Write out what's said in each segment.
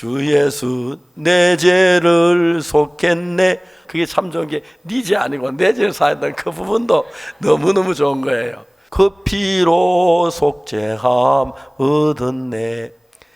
주 예수 내 죄를 속했네. 그게 참 좋은 게 네 죄 아니고 내 죄를 사했다는 그 부분도 너무너무 좋은 거예요. 그 피로 속죄함 얻었네.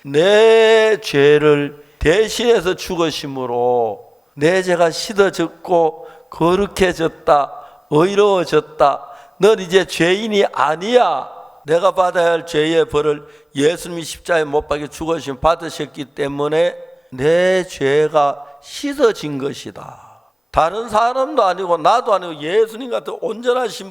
내 죄를 대신해서 죽으심으로 내 죄가 씻어졌고 거룩해졌다 의로워졌다. 넌 이제 죄인이 아니야 내가 받아야 할 죄의 벌을 예수님이 십자가에 못 박혀 죽으심 받으셨기 때문에 내 죄가 씻어진 것이다 다른 사람도 아니고 나도 아니고 예수님 같은 온전하신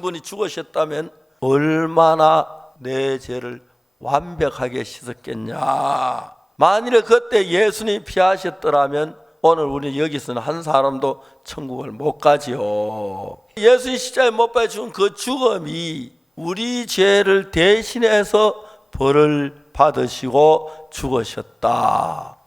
분이 죽으셨다면 얼마나 내 죄를 완벽하게 씻었겠냐. 만일에 그때 예수님이 피하셨더라면 오늘 우리 여기서는 한 사람도 천국을 못 가지요. 예수님 십자가에 못 박혀 죽은 그 죽음이 우리 죄를 대신해서 벌을 받으시고 죽으셨다.